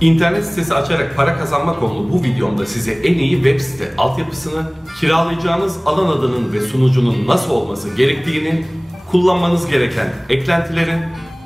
İnternet sitesi açarak para kazanma konulu bu videomda size en iyi web site altyapısını, kiralayacağınız alan adının ve sunucunun nasıl olması gerektiğini, kullanmanız gereken eklentileri,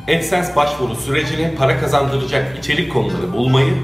AdSense başvuru sürecini, para kazandıracak içerik konuları bulmayı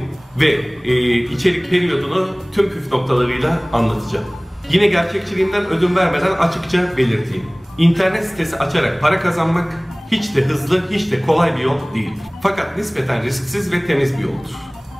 ve e, içerik periyodunu tüm püf noktalarıyla anlatacağım. Yine gerçekçiliğinden ödün vermeden açıkça belirteyim. İnternet sitesi açarak para kazanmak hiç de hızlı, hiç de kolay bir yol değil. Fakat nispeten risksiz ve temiz bir yoldur.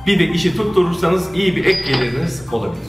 Bir de işi tutturursanız iyi bir ek geliriniz olabilir.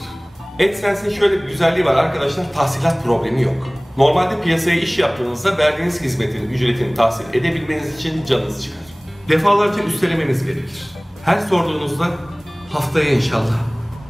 AdSense'in şöyle bir güzelliği var arkadaşlar, tahsilat problemi yok. Normalde piyasaya iş yaptığınızda verdiğiniz hizmetin ücretini tahsil edebilmeniz için canınız çıkar. Defalarca üstelemeniz gerekir. Her sorduğunuzda haftaya inşallah.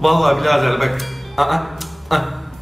Vallahi birader bak, aa, aa,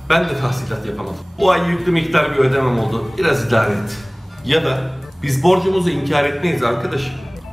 ben de tahsilat yapamadım. Bu ay yüklü miktar bir ödemem oldu. Biraz idare et. Ya da biz borcumuzu inkar etmeyiz arkadaş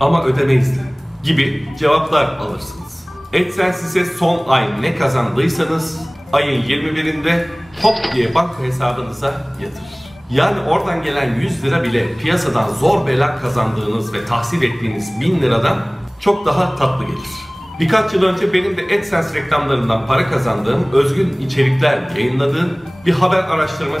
ama ödemeyiz de gibi cevaplar alırsınız. AdSense size son ay ne kazandıysanız ayın 21'inde hop diye banka hesabınıza yatırır. Yani oradan gelen 100 lira bile piyasadan zor bela kazandığınız ve tahsil ettiğiniz 1000 liradan çok daha tatlı gelir. Birkaç yıl önce benim de AdSense reklamlarından para kazandığım, özgün içerikler yayınladığım bir haber araştırma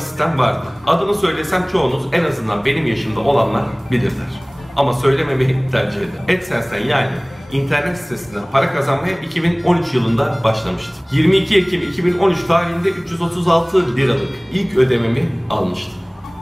sistem vardı. Adını söylesem çoğunuz en azından benim yaşımda olanlar bilirler. Ama söylememeyi tercih eder. AdSense'den yani internet sitesinden para kazanmaya 2013 yılında başlamıştım. 22 Ekim 2013 tarihinde 336 liralık ilk ödememi almıştım.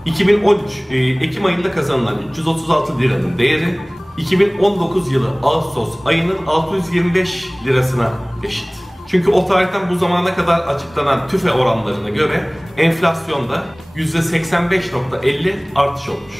2013 e, Ekim ayında kazanılan 336 liranın değeri 2019 yılı Ağustos ayının 625 lirasına eşit. Çünkü o tarihten bu zamana kadar açıklanan tüfe oranlarına göre enflasyonda %85.50 artış olmuş.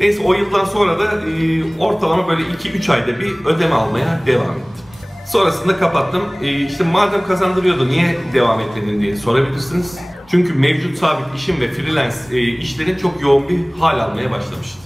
Neyse o yıldan sonra da e, ortalama böyle 2-3 ayda bir ödeme almaya devam ettim. Sonrasında kapattım. E, işte madem kazandırıyordu niye devam etmedin diye sorabilirsiniz. Çünkü mevcut sabit işim ve freelance e, işlerin çok yoğun bir hal almaya başlamıştı.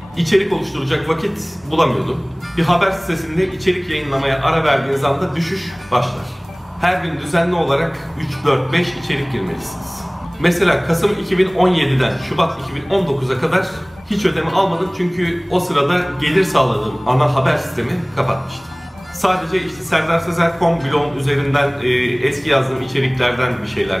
İçerik oluşturacak vakit bulamıyordum. Bir haber sitesinde içerik yayınlamaya ara verdiğiniz anda düşüş başlar. Her gün düzenli olarak 3-4-5 içerik girmelisiniz. Mesela Kasım 2017'den Şubat 2019'a kadar hiç ödeme almadım çünkü o sırada gelir sağladığım ana haber sistemi kapatmıştım. Sadece işte serdarsezer.com blogun üzerinden e, eski yazdığım içeriklerden bir şeyler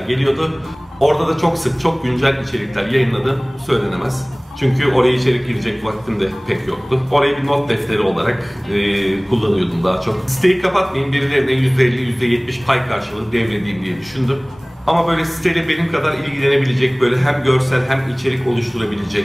geliyordu. Orada da çok sık, çok güncel içerikler yayınladığım söylenemez. Çünkü oraya içerik girecek vaktim de pek yoktu. Orayı bir not defteri olarak e, kullanıyordum daha çok. Siteyi kapatmayayım, birilerine %50, %70 pay karşılığı devredeyim diye düşündüm. Ama böyle siteyle benim kadar ilgilenebilecek, böyle hem görsel hem içerik oluşturabilecek,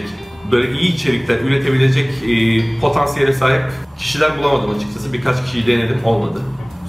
böyle iyi içerikler üretebilecek e, potansiyele sahip kişiler bulamadım açıkçası. Birkaç kişiyi denedim, olmadı.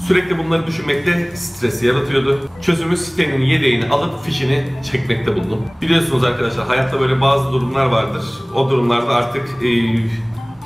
Sürekli bunları düşünmekte stres yaratıyordu. Çözümü sitenin yedeğini alıp fişini çekmekte buldum. Biliyorsunuz arkadaşlar hayatta böyle bazı durumlar vardır. O durumlarda artık e,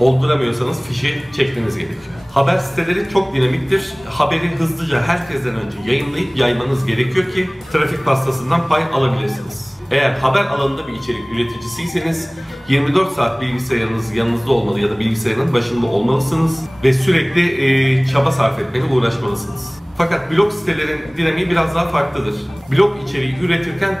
olduramıyorsanız fişi çekmeniz gerekiyor. Haber siteleri çok dinamiktir. Haberi hızlıca herkesten önce yayınlayıp yaymanız gerekiyor ki trafik pastasından pay alabilirsiniz. Eğer haber alanında bir içerik üreticisiyseniz 24 saat bilgisayarınız yanınızda olmalı ya da bilgisayarın başında olmalısınız ve sürekli e, çaba sarf etmeli, uğraşmalısınız. Fakat blog sitelerin dinamiği biraz daha farklıdır. Blog içeriği üretirken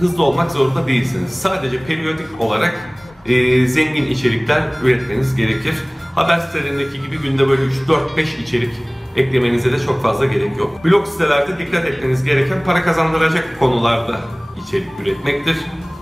hızlı olmak zorunda değilsiniz. Sadece periyodik olarak e, zengin içerikler üretmeniz gerekir. Haber sitelerindeki gibi günde böyle 3-4-5 içerik eklemenize de çok fazla gerek yok. Blog sitelerde dikkat etmeniz gereken para kazandıracak konularda içerik üretmektir.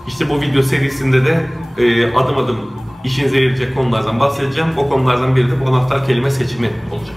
İşte bu video serisinde de e, adım adım işinize yarayacak konulardan bahsedeceğim. O konulardan biri de bu anahtar kelime seçimi olacak.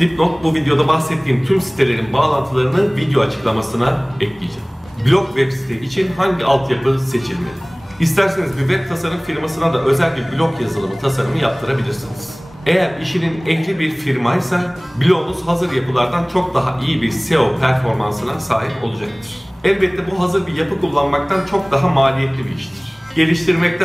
Dipnot bu videoda bahsettiğim tüm sitelerin bağlantılarını video açıklamasına ekleyeceğim. Blog web site için hangi altyapı seçilmeli? İsterseniz bir web tasarım firmasına da özel bir blog yazılımı tasarımı yaptırabilirsiniz. Eğer işinin ehli bir firmaysa blogunuz hazır yapılardan çok daha iyi bir SEO performansına sahip olacaktır. Elbette bu hazır bir yapı kullanmaktan çok daha maliyetli bir iştir. Geliştirmekte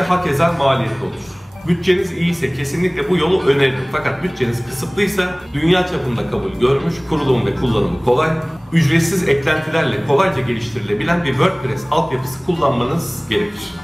hakeza maliyetli olur. Bütçeniz iyiyse kesinlikle bu yolu öneririm. Fakat bütçeniz kısıtlıysa dünya çapında kabul görmüş, kurulumu ve kullanımı kolay, ücretsiz eklentilerle kolayca geliştirilebilen bir WordPress altyapısı kullanmanız gerekir.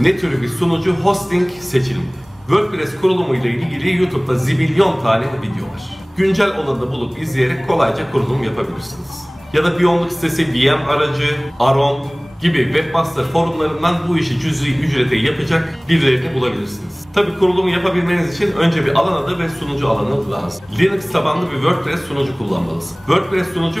Ne türü bir sunucu hosting seçilmeli. WordPress kurulumu ile ilgili YouTube'da zibilyon tane video var. Güncel olanı bulup izleyerek kolayca kurulum yapabilirsiniz. Ya da bir yoğunluk sitesi VM aracı, Aron, gibi webmaster forumlarından bu işi cüzi ücrete yapacak birilerini bulabilirsiniz. Tabi kurulumu yapabilmeniz için önce bir alan adı ve sunucu alanı lazım. Linux tabanlı bir WordPress sunucu kullanmalısın. WordPress sunucu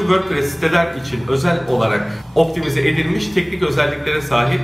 WordPress siteler için özel olarak optimize edilmiş teknik özelliklere sahip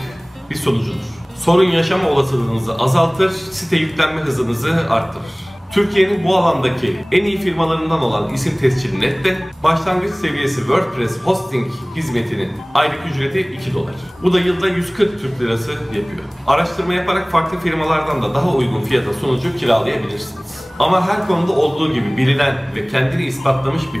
bir sunucudur. Sorun yaşama olasılığınızı azaltır, site yüklenme hızınızı arttırır. Türkiye'nin bu alandaki en iyi firmalarından olan isim tescil Net'te başlangıç seviyesi WordPress hosting hizmetinin aylık ücreti 2 dolar. Bu da yılda 140 Türk lirası yapıyor. Araştırma yaparak farklı firmalardan da daha uygun fiyata sunucu kiralayabilirsiniz. Ama her konuda olduğu gibi bilinen ve kendini ispatlamış bir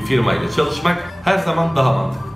firmayla çalışmak her zaman daha mantıklıdır.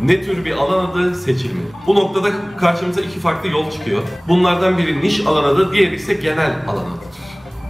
Ne tür bir alan adı seçilmeli? Bu noktada karşımıza iki farklı yol çıkıyor. Bunlardan biri niş alan adı, diğeri ise genel alan adıdır.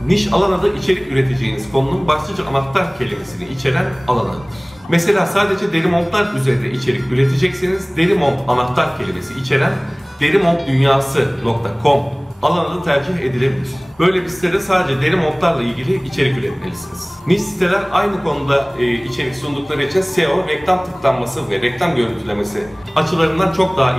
Niş alan adı içerik üreteceğiniz konunun başlıca anahtar kelimesini içeren alan adıdır. Mesela sadece deri montlar üzerinde içerik üretecekseniz deri mont anahtar kelimesi içeren derimontdunyası.com alan adı tercih edilebilir. Böyle bir sitede sadece deri montlarla ilgili içerik üretmelisiniz. Niş siteler aynı konuda e, içerik sundukları için SEO, reklam tıklanması ve reklam görüntülemesi açılarından çok daha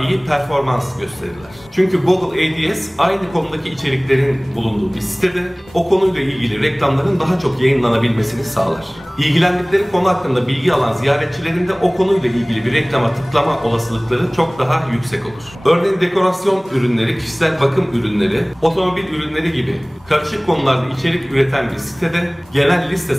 iyi performans gösterirler. Çünkü Google Ads aynı konudaki içeriklerin bulunduğu bir sitede o konuyla ilgili reklamların daha çok yayınlanabilmesini sağlar. İlgilendikleri konu hakkında bilgi alan ziyaretçilerin de o konuyla ilgili bir reklama tıklama olasılıkları çok daha yüksek olur. Örneğin dekorasyon ürünleri, kişisel bakım ürünleri, otomobil ürünleri gibi karışık konularda içerik üreten bir sitede genel liste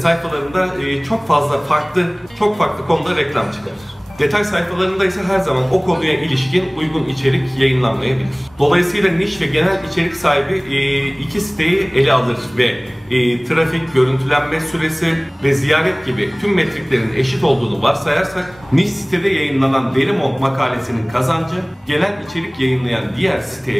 sayfalarında e, çok fazla farklı, çok farklı konuda reklam çıkar. Detay sayfalarında ise her zaman o konuya ilişkin uygun içerik yayınlanmayabilir. Dolayısıyla niş ve genel içerik sahibi e, iki siteyi ele alır ve e, trafik, görüntülenme süresi ve ziyaret gibi tüm metriklerin eşit olduğunu varsayarsak niş sitede yayınlanan Verimont makalesinin kazancı genel içerik yayınlayan diğer siteye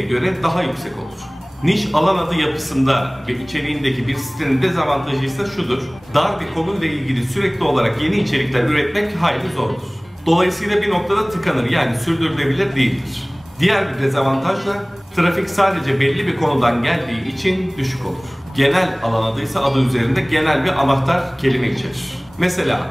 göre daha yüksek olur. Niş alan adı yapısında ve içeriğindeki bir sitenin dezavantajı ise şudur. Dar bir konuyla ilgili sürekli olarak yeni içerikler üretmek hayli zordur. Dolayısıyla bir noktada tıkanır yani sürdürülebilir değildir. Diğer bir dezavantaj da trafik sadece belli bir konudan geldiği için düşük olur. Genel alan adı ise adı üzerinde genel bir anahtar kelime içerir. Mesela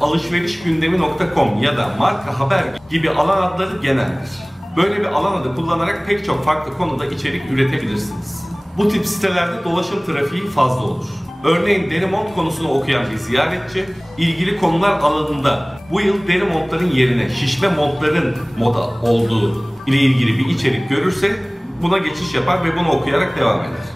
alışverişgündemi.com ya da marka haber gibi alan adları geneldir. Böyle bir alan adı kullanarak pek çok farklı konuda içerik üretebilirsiniz. Bu tip sitelerde dolaşım trafiği fazla olur. Örneğin deri mont konusunu okuyan bir ziyaretçi, ilgili konular alanında bu yıl deri montların yerine şişme montların moda olduğu ile ilgili bir içerik görürse buna geçiş yapar ve bunu okuyarak devam eder.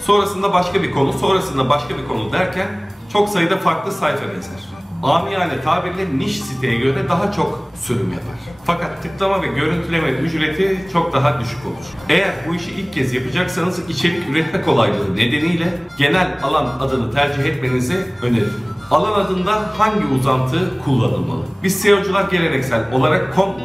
Sonrasında başka bir konu, sonrasında başka bir konu derken çok sayıda farklı sayfa gezer. Amiyane tabirle niş siteye göre daha çok sürüm yapar. Fakat tıklama ve görüntüleme ücreti çok daha düşük olur. Eğer bu işi ilk kez yapacaksanız içerik üretme kolaylığı nedeniyle genel alan adını tercih etmenizi öneririm. Alan adında hangi uzantı kullanılmalı? Biz SEO'cular geleneksel olarak com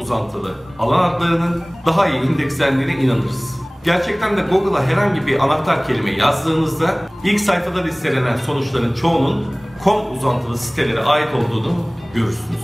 uzantılı alan adlarının daha iyi indekslendiğine inanırız. Gerçekten de Google'a herhangi bir anahtar kelime yazdığınızda ilk sayfada listelenen sonuçların çoğunun com uzantılı sitelere ait olduğunu görürsünüz.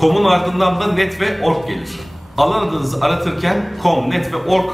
Com'un ardından da net ve org gelir. Alan adınızı aratırken com, net ve org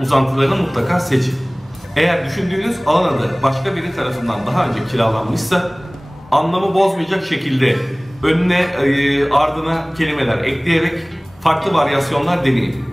uzantılarını mutlaka seçin. Eğer düşündüğünüz alan adı başka biri tarafından daha önce kiralanmışsa anlamı bozmayacak şekilde önüne e, ardına kelimeler ekleyerek farklı varyasyonlar deneyin.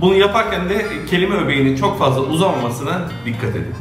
Bunu yaparken de kelime öbeğinin çok fazla uzamamasına dikkat edin.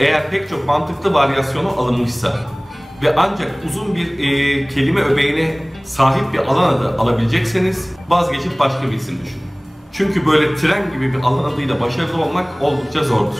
Eğer pek çok mantıklı varyasyonu alınmışsa ve ancak uzun bir e, kelime öbeğine sahip bir alan adı alabilecekseniz vazgeçip başka bir isim düşünün. Çünkü böyle tren gibi bir alan adıyla başarılı olmak oldukça zordur.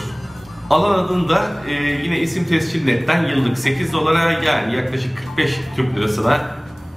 Alan adını da e, yine isim tescil netten yıllık 8 dolara yani yaklaşık 45 Türk lirasına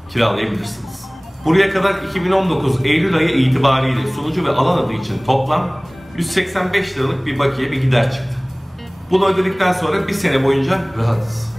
kiralayabilirsiniz. Buraya kadar 2019 Eylül ayı itibariyle sunucu ve alan adı için toplam 185 liralık bir bakiye bir gider çıktı. Bunu ödedikten sonra bir sene boyunca rahatız.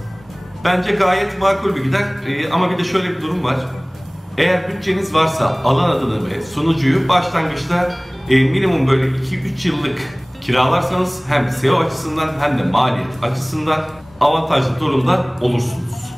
Bence gayet makul bir gider ee, ama bir de şöyle bir durum var. Eğer bütçeniz varsa alan adını ve sunucuyu başlangıçta e, minimum böyle 2-3 yıllık kiralarsanız hem SEO açısından hem de maliyet açısından avantajlı durumda olursunuz.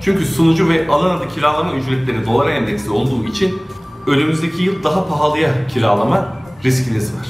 Çünkü sunucu ve alan adı kiralama ücretleri dolara endeksli olduğu için önümüzdeki yıl daha pahalıya kiralama riskiniz var.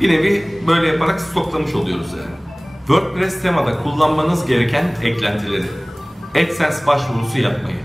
Bir nevi böyle yaparak stoklamış oluyoruz yani. WordPress temada kullanmanız gereken eklentileri, AdSense başvurusu yapmayı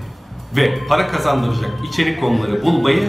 ve para kazandıracak içerik konuları bulmayı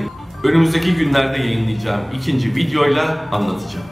önümüzdeki günlerde yayınlayacağım ikinci videoyla anlatacağım.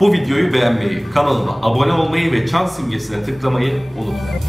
Bu videoyu beğenmeyi, kanalıma abone olmayı ve çan simgesine tıklamayı unutmayın.